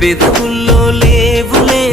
పెదవుల్లో లేవులే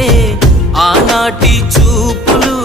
ఆనాటి చూపులు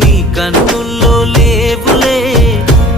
నీ కన్నుల్లో లేవులే.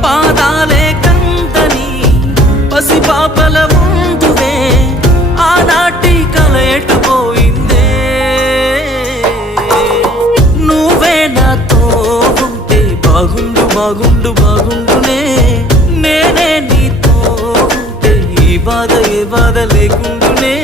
పాదాలే కందని పసిపాపల ముందువే ఆనాటి కల ఎటుపోయిందే. నువ్వే నాతో ఉంటే బాగుండు బాగుండు బాగుండునే. నేనే నీతో ఉంటే ఈ బాధ ఏ బాధ లేకుండునే.